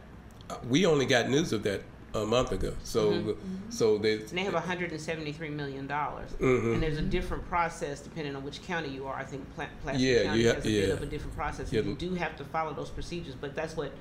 uh, we only got news of that a month ago. So Mm-hmm. so they And they have 173 million dollars, Mhm. and there's a different process depending on which county you are. I think Pla- Placer Yeah, County you ha- has a yeah. bit of a different process. Yeah. You do have to follow those procedures, but that's what.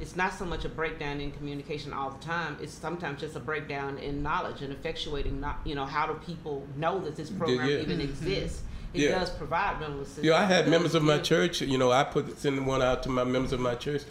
It's not so much a breakdown in communication all the time. It's sometimes just a breakdown in knowledge and effectuating. Not you know how do people know that this program yeah. even exists? It Yeah. does provide rental assistance. Yeah, I had members of my church. You know, I put send one out to my members of my church.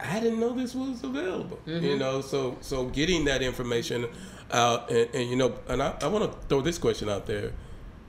I didn't know this was available. You know, so so getting that information out, and, and you know, and I, I want to throw this question out there.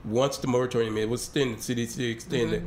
Once the moratorium it was extended, CDC extended,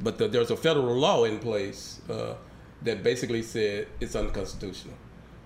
but the, there's a federal law in place uh, that basically said it's unconstitutional,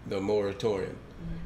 the moratorium.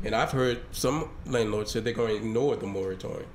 And I've heard some landlords say they're going to ignore the moratorium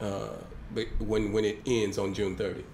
uh, but when when it ends on June 30th.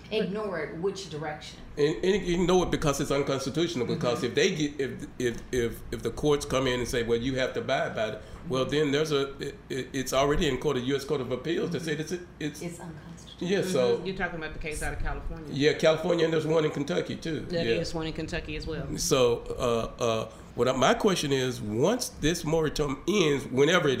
Ignore it. Which direction? And, and you know it because it's unconstitutional. Because mm-hmm. if they get if if if if the courts come in and say, well, you have to abide by it, mm-hmm. well, then there's a it, it, it's already in court, the U.S. Court of Appeals to say mm-hmm. that said it's it's, It's unconstitutional. yeah. So You're talking about the case out of California. yeah, California and there's one in Kentucky too. There yeah. is one in Kentucky as well. So, uh, uh, what I, my question is, once this moratorium ends, whenever it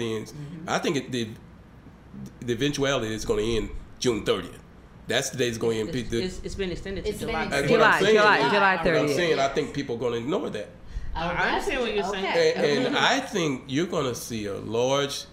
ends, I think it, the the eventuality is going to end June 30th. That's the day it's going to end. It's, The- it's, it's been extended to It's July. extended. July, saying. July, is- July What I'm saying, I think people are going to ignore that, Oh, I that's- understand what you're saying. okay. and, and I think you're going to see a large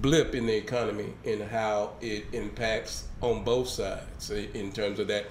blip in the economy in how it impacts on both sides in terms of that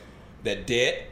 that debt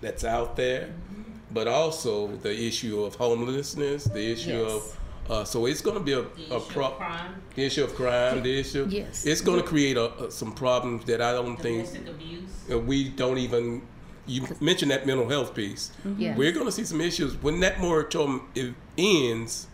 that's out there, mm-hmm. but also the issue of homelessness, the issue Yes. of uh, so it's going to be a, The a issue pro- of crime, the issue of crime, the issue. Yes. It's going to create a, a- some problems that I don't think abuse. we don't even. You mentioned that mental health piece. Yes. We're going to see some issues when that moratorium ends.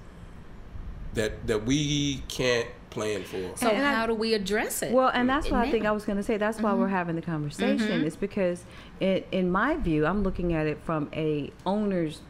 That that we can't plan for. So And I- how do we address it? Well, and that's what I think I was going to say. That's why Mm-hmm. we're having the conversation. Is because, it, in my view, I'm looking at it from a owner's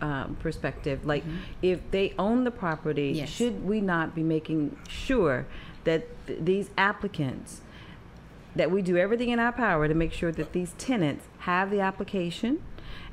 um, perspective. Like, if they own the property, Mm-hmm. Yes. should we not be making sure that th- these applicants, that we do everything in our power to make sure that these tenants have the application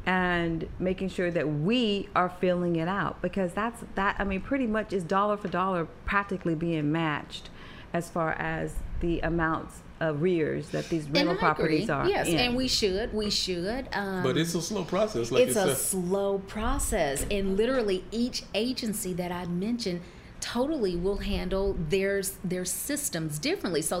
and making sure that we are filling it out because that's that i mean pretty much is dollar for dollar practically being matched as far as the amounts of rears that these rental properties agree. are Yes, in. and we should. We should. Um, But it's a slow process, like it's you a said. slow process and literally each agency that i mentioned totally will handle their their systems differently so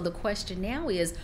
the question now is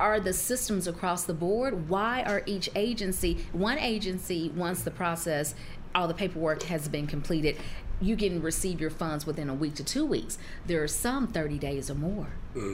are the systems across the board why are each agency one agency wants the process all the paperwork has been completed you can receive your funds within a week to two weeks there are some 30 days or more Well,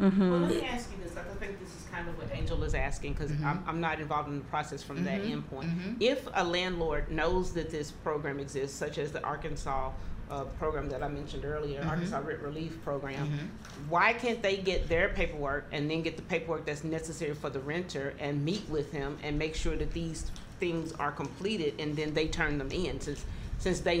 let me ask you this. I think this is kind of what Angel is asking because Mm-hmm. I'm, I'm not involved in the process from that endpoint. If a landlord knows that this program exists, such as the Arkansas uh, program that I mentioned earlier, Mm-hmm. Arkansas Rent Relief Program, why can't they get their paperwork and then get the paperwork that's necessary for the renter and meet with him and make sure that these things are completed and then they turn them in since since they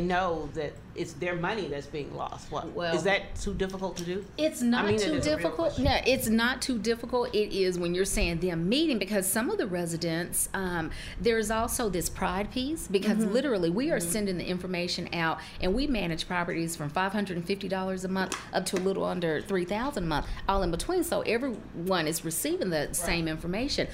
know that it's their money that's being lost. What Well- is that too difficult to do? It's not mean too is difficult. No, it's not too difficult. It is when you're saying them meeting because some of the residents, um, there's also this pride piece because Mm-hmm. literally we are sending the information out and we manage properties from $550 a month up to a little under 3000 a month, all in between. So everyone is receiving the same information.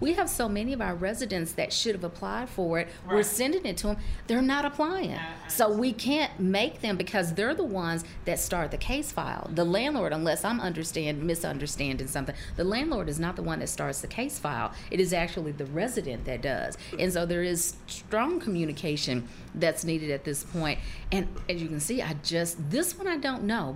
We have so many of our residents that should have applied for it. We're sending it to them. They're not applying. I- I So we can't make them because they're the ones that start the case file. The landlord, unless I'm understand misunderstanding something, the landlord is not the one that starts the case file. It is actually the resident that does. And so there is strong communication that's needed at this point. And as you can see, I just this one I don't know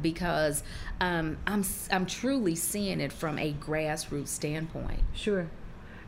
because um, I'm I'm truly seeing it from a grassroots standpoint. Sure,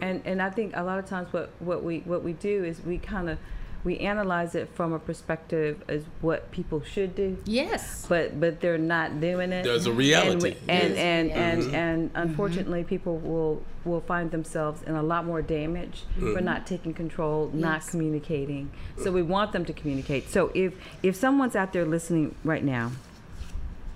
and and I think a lot of times what what we what we do is we kind of we analyze it from a perspective as what people should do, Yes. but but they're not doing it. There's a and reality. we- and Yes. and Yeah. and, mm-hmm. and, mm-hmm. unfortunately, people will will find themselves in a lot more damage for mm-hmm. not taking control, not Yes. communicating. So we want them to communicate. So if if someone's out there listening right now,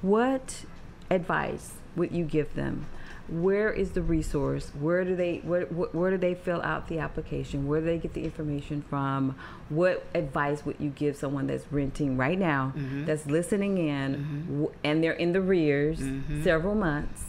what advice would you give them? Where is the resource? Where do they where, where where do they fill out the application? Where do they get the information from? What advice would you give someone that's renting right now, mm-hmm. that's listening in, mm-hmm. w- and they're in the rears mm-hmm. several months?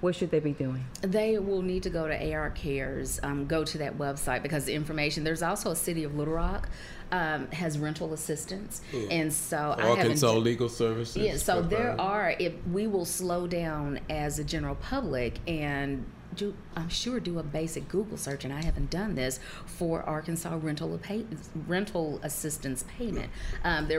What should they be doing? They will need to go to AR Cares, um, go to that website because the information. There's also a City of Little Rock um, has rental assistance, and so. Arkansas Legal Services. Yeah, so there are. If we will slow down as a general public and do, I'm sure do a basic Google search, and I haven't done this for Arkansas rental pay, rental assistance payment. Um, there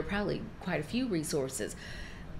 are probably quite a few resources.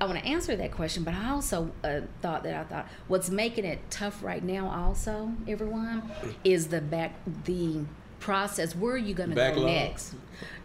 I want to answer that question, but I also uh, thought that I thought what's making it tough right now, also everyone, is the back the process. Where are you going to go next?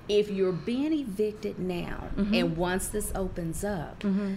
If you're being evicted now, mm-hmm. and once this opens up, mm-hmm.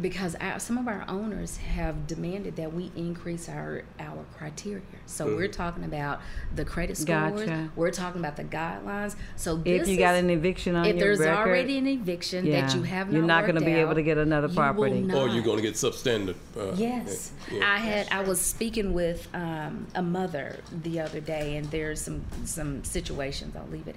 Because our, some of our owners have demanded that we increase our our criteria. So we're talking about the credit scores. Gotcha. We're talking about the guidelines. So If this you got an eviction on your, if your there's record, already an eviction that you have not, you're not going gonna be able to get another property. Will Or you're going to get substandard. Uh, Yes, yeah. I had. I was speaking with um, a mother the other day, and there's some some situations. I'll leave it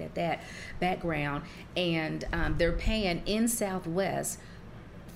at that. Background, and um, they're paying in Southwest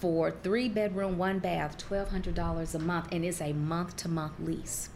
for three bedroom, one bath, twelve hundred dollars a month, and it's a month to month lease.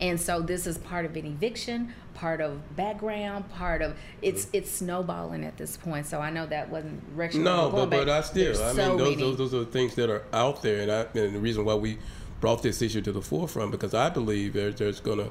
And so this is part of an eviction, part of background, part of it's it's snowballing at this point. So I know that wasn't direction. No, but, but I still, there's I so mean, those, many. those those are things that are out there, and I and the reason why we brought this issue to the forefront because I believe there's there's gonna.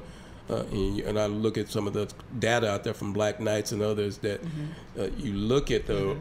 Uh, and, and I look at some of the data out there from Black Knights and others that Mm-hmm. uh, you look at the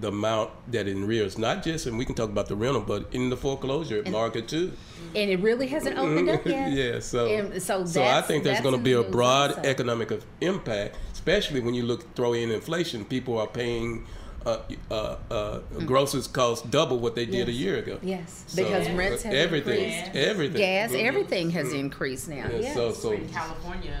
the amount that in rears, not just, and we can talk about the rental, but in the foreclosure market too. and it really hasn't opened up yet. yeah, so And so I think there's going to be a broad also. economic of impact, especially when you look throw in inflation. People are paying uh, uh, uh, grocers cost double what they did a Mm. Year ago. Yes, So, because uh, rents have everything, increased. everything, Gas, Mhm. everything has increased now. Yeah, Yes. So, so, in California,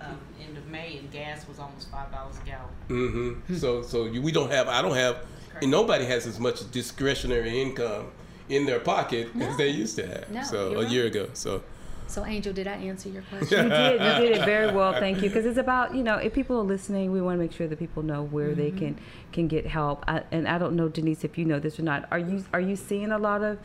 um, end of May, and gas was almost five dollars a gallon. hmm so, so you, we don't have. I don't have. And nobody has as much discretionary income in their pocket No. as they used to have. No, so you're a year ago. So. So, Angel, did I answer your question? You did. You did it very well. Thank you. Because it's about you know if people are listening, we want to make sure that people know where they Mm-hmm. can can get help. I, and I don't know, Denise, if you know this or not. Are you are you seeing a lot of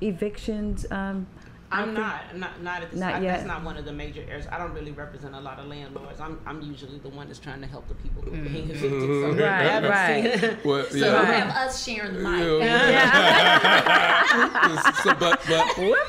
evictions? Um, I'm out there? not, not, not at this. Not I, yet. That's not one of the major areas. I don't really represent a lot of landlords. I'm, I'm usually the one that's trying to help the people who are being evicted. So Right, I haven't right. seen- Well, So yeah. you have us sharing the mic. so, but but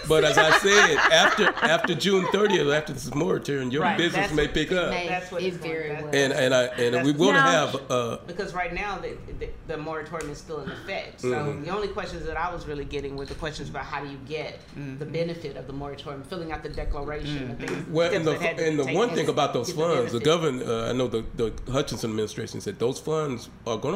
but as I said, after after June 30th, after this moratorium, your Right, business that's may what- pick up. May. That's what It it's going- very well. And and I and we want to Now- have uh, Because right now the, the, the moratorium is still in effect. So Mhm. the only questions that I was really getting were the questions about how do you get the benefit of the moratorium, filling out the declaration, and things. well. steps And the that had to and the one thing about those funds, the benefit. government, uh, I know the the Hutchinson administration said those funds are going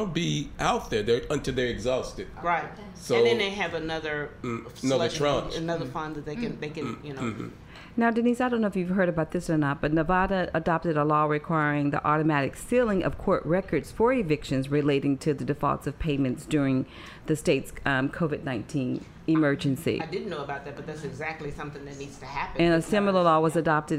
to be out there they're, until they're exhausted. Right. So- and then they have another Mm, another selection fund, tranche. another fund that they can they can you know. Now, Denise, I don't know if you've heard about this or not, but Nevada adopted a law requiring the automatic sealing of court records for evictions relating to the defaults of payments during the state's um, COVID 19 emergency. I didn't know about that, but that's exactly something that needs to happen. And a similar law was adopted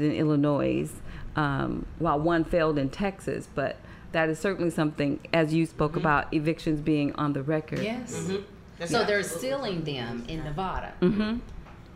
in Illinois, um, while one failed in Texas. But that is certainly something, as you spoke Mm-hmm. about evictions being on the record. Yes. That's So they're sealing them in Nevada.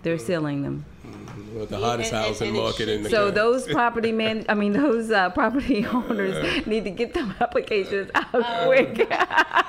They're selling them. Mm-hmm. Well, the hottest and- and- housing and it market in the So country. those property man, I mean those uh, property owners need to get them applications out um, quick.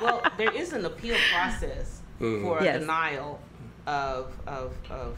well, there is an appeal process mm-hmm. for a Yes. denial of, of, of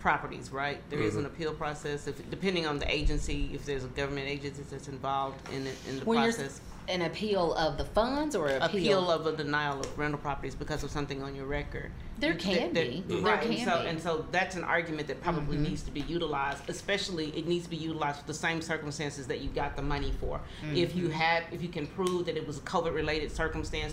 properties, right? There is an mm-hmm. appeal process, if, depending on the agency, if there's a government agency that's involved in it, in the When process. An appeal of the funds or appeal, Appeal of a denial of rental properties because of something on your record. There can There- be. there- There right, and can so, be. Mm-hmm. and so that's an argument that probably needs to be utilized, especially it needs to be utilized for the same circumstances that you got the money for. If Mm-hmm. you had, if you can prove that it was a COVID-related circumstance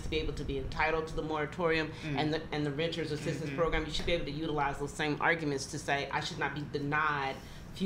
to be able to be entitled to the moratorium Mm. and the, and the renters assistance program, you should be able to utilize those same arguments to say, I should not be denied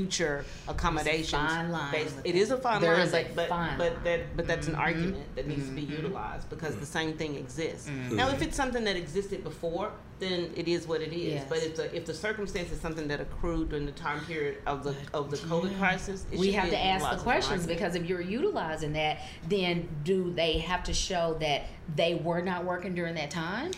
future accommodations. fine line based- with It that. is a fine There line, is a but, but, fine but that, but that's an Mm-hmm. argument that needs to be utilized because the same thing exists. Now, if it's something that existed before, then it is what it is. Yes. But if the if the circumstance is something that accrued during the time period of the of the COVID crisis, it we have be to ask the utilized as an questions argument. because if you're utilizing that, then do they have to show that they were not working during that time?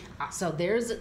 So there's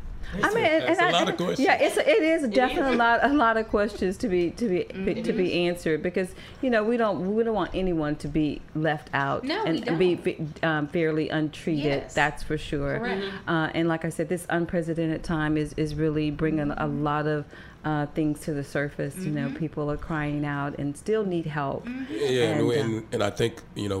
I mean, and, That's and a I- lot of questions. Yeah, it's it is definitely a lot a lot of questions to be to be Mm-hmm. to be answered because you know we don't we don't want anyone to be left out No, and, and be um, fairly untreated. Yes. That's for sure. Correct. Uh, and like I said, this unprecedented time is is really bringing a lot of. Uh, things to the surface, you know, Mm-hmm. people are crying out and still need help. Yeah, and, And, uh, and, and I think you know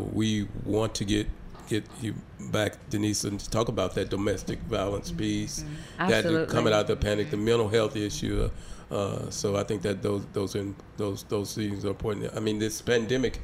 we want to get get you back, Denise, and to talk about that domestic violence piece, that Absolutely. coming out of the panic, the mental health issue. Uh, so I think that those those are, those those things are important. I mean, this pandemic,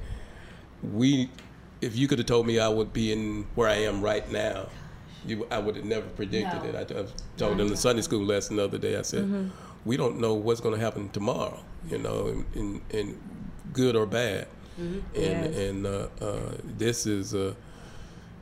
we, if you could have told me I would be in where I am right now, you, I would have never predicted No. it. I, I told them the Sunday school lesson the other day. I said, Mm-hmm. we don't know what's going to happen tomorrow. You know, in, in, in good or bad. And Yes. and uh, uh, this is uh,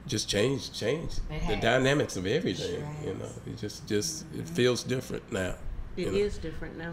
just change change the dynamics of everything. Sure You know, it just just it feels different now. It you is different now.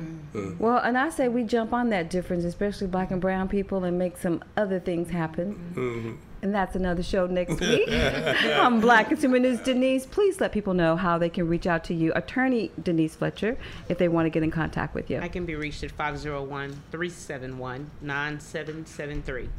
Well, and I say we jump on that difference, especially black and brown people, and make some other things happen. Mm-hmm. And that's another show next week. I'm Black Consumer News Denise. Please let people know how they can reach out to you, Attorney Denise Fletcher, if they want to get in contact with you. I can be reached at 501 371 9773.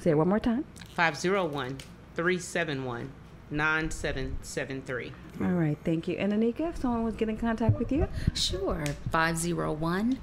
Say it one more time. 501 371 9773. All right, thank you. And Anika, if someone was get in contact with you, Sure. 501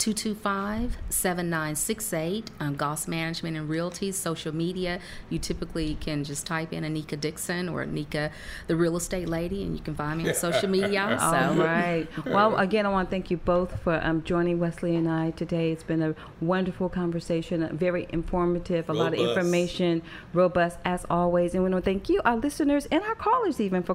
225 7968. Um, Goss Management and Realty, social media. You typically can just type in Anika Dixon or Anika, the real estate lady, and you can find me on social media also. All right. Well, again, I want to thank you both for um, joining Wesley and I today. It's been a wonderful conversation, uh, very informative, a lot of information, robust as always. And we want to thank you, our listeners, and our callers even for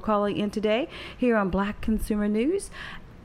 calling in today here on Black Consumer News.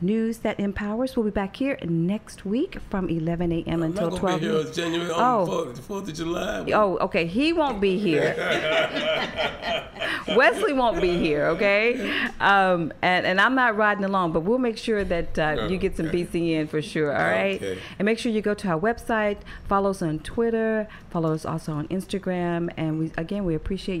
News that empowers. We'll be back here next week from 11 a.m. I'm until not 12 gonna be January Oh. on the Fourth- of July. Oh, okay. He won't be here. Wesley won't be here, okay? Um, and, and I'm not riding along, but we'll make sure that uh, you get some BCN for sure, all right? Okay. And make sure you go to our website, follow us on Twitter, follow us also on Instagram. And we again, we appreciate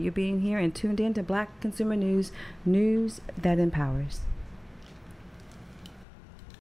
you being here and tuned in to Black Consumer News, news that empowers.